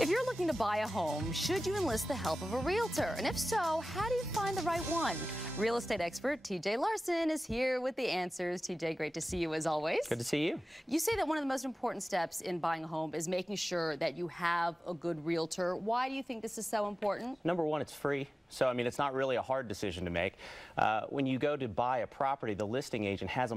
If you're looking to buy a home, should you enlist the help of a realtor? And if so, how do you find the right one? Real estate expert TJ Larsen is here with the answers. TJ, great to see you as always. Good to see you. You say that one of the most important steps in buying a home is making sure that you have a good realtor. Why do you think this is so important? Number one, it's free. So, I mean, it's not really a hard decision to make. Uh, when you go to buy a property, the listing agent has a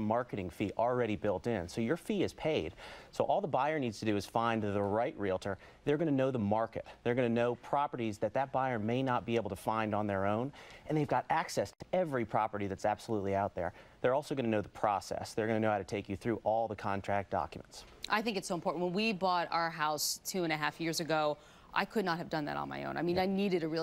marketing fee already built in. So your fee is paid. So all the buyer needs to do is find the right realtor. They're going to know the market. They're going to know properties that that buyer may not be able to find on their own. And they've got access to every property that's absolutely out there. They're also going to know the process. They're going to know how to take you through all the contract documents. I think it's so important. When we bought our house two and a half years ago, I could not have done that on my own. I mean, yeah. I needed a real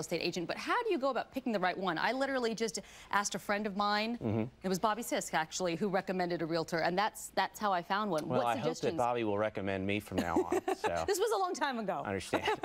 estate agent, but how do you go about picking the right one? I literally just asked a friend of mine. Mm -hmm. It was Bobby Sisk, actually, who recommended a realtor, and that's that's how I found one. Well, what I hope that Bobby will recommend me from now on. So. this was a long time ago. I understand.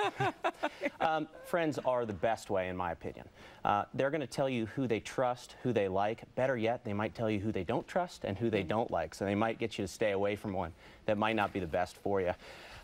um, friends are the best way, in my opinion. Uh, they're going to tell you who they trust, who they like. Better yet, they might tell you who they don't trust and who they don't like. So they might get you to stay away from one that might not be the best for you.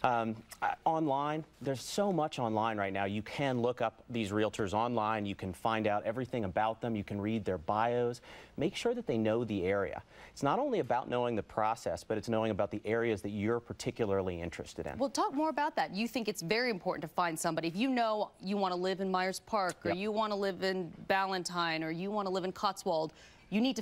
Um, online, there's so much online right now. You can look up these realtors online. You can find out everything about them. You can read their bios. Make sure that they know the area. It's not only about knowing the process, but it's knowing about the areas that you're particularly interested in. Well, talk more about that. You think it's very important to find somebody. If you know you want to live in Myers Park, or yep. you want to live in Ballantyne, or you want to live in Cotswold, you need to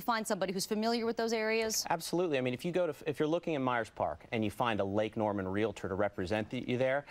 find somebody who's familiar with those areas? Absolutely. I mean, if you go to, if you're looking in Myers Park and you find a Lake Norman realtor to represent you there,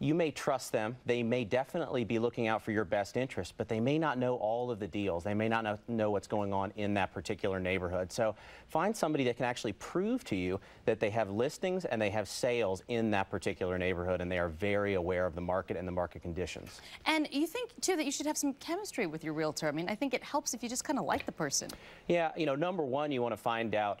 you may trust them. They may definitely be looking out for your best interest, but they may not know all of the deals. They may not know, know, what's going on in that particular neighborhood. So find somebody that can actually prove to you that they have listings and they have sales in that particular neighborhood and they are very aware of the market and the market conditions. And you think, too, that you should have some chemistry with your realtor. I mean, I think it helps if you just kind of like the person. Yeah, you know, number one, you want to find out,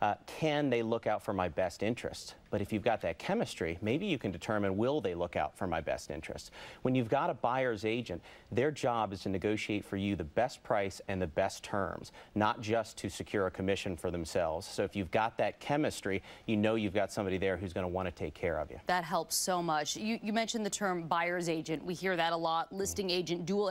uh, can they look out for my best interest? But if you've got that chemistry, maybe you can determine, will they look out for for my best interest. When you've got a buyer's agent, their job is to negotiate for you the best price and the best terms, not just to secure a commission for themselves. So if you've got that chemistry, you know you've got somebody there who's going to want to take care of you. That helps so much. You, you mentioned the term buyer's agent. We hear that a lot, listing agent, dual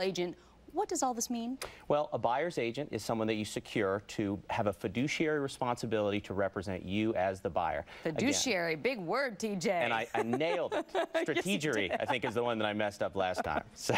agent. What does all this mean? Well, a buyer's agent is someone that you secure to have a fiduciary responsibility to represent you as the buyer. Fiduciary, Again, big word, TJ. And I, I nailed it. Strategery, yes, I think, is the one that I messed up last time. So,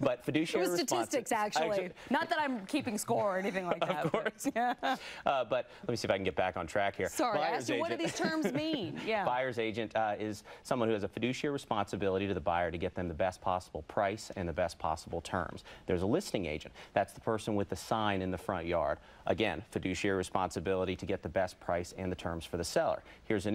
but fiduciary It was statistics, actually. actually. Not that I'm keeping score or anything like that. Of course. But, yeah. uh, but let me see if I can get back on track here. Sorry, buyer's I asked you, agent, what do these terms mean? Yeah. Buyer's agent uh, is someone who has a fiduciary responsibility to the buyer to get them the best possible price and the best possible terms. There's a listing agent. That's the person with the sign in the front yard. Again, fiduciary responsibility to get the best price and the terms for the seller. Here's an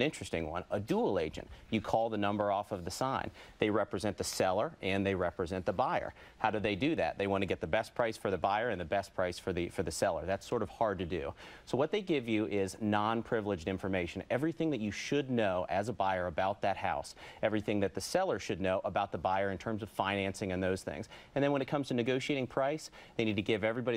interesting one, a dual agent. You call the number off of the sign. They represent the seller and they represent the buyer. How do they do that? They want to get the best price for the buyer and the best price for the, for the seller. That's sort of hard to do. So what they give you is non-privileged information, everything that you should know as a buyer about that house, everything that the seller should know about the buyer in terms of financing and those things. And then when it comes to negotiating price, they need to give everybody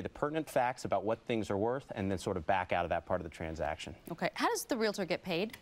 the pertinent facts about what things are worth and then sort of back out of that part of the transaction. Okay. How does the realtor get paid?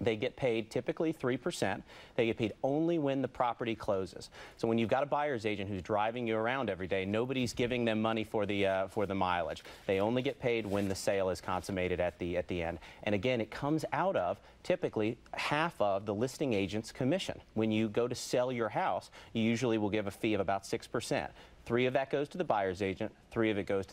They get paid typically 3%. They get paid only when the property closes. So when you've got a buyer's agent who's driving you around every day, nobody's giving them money for the, uh, for the mileage. They only get paid when the sale is consummated at the, at the end. And again, it comes out of typically half of the listing agent's commission. When you go to sell your house, you usually will give a fee of about 6%. Three of that goes to the buyer's agent, three of it goes to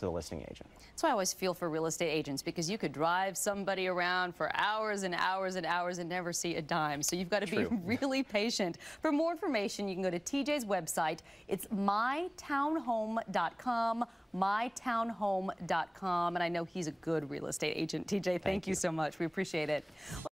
the listing agent. That's why I always feel for real estate agents because you could drive somebody around for hours and hours and hours and never see a dime. So you've got to True. be really patient. For more information, you can go to TJ's website. It's mytownhome.com, mytownhome.com. And I know he's a good real estate agent. TJ, thank, thank you. you so much. We appreciate it. Well,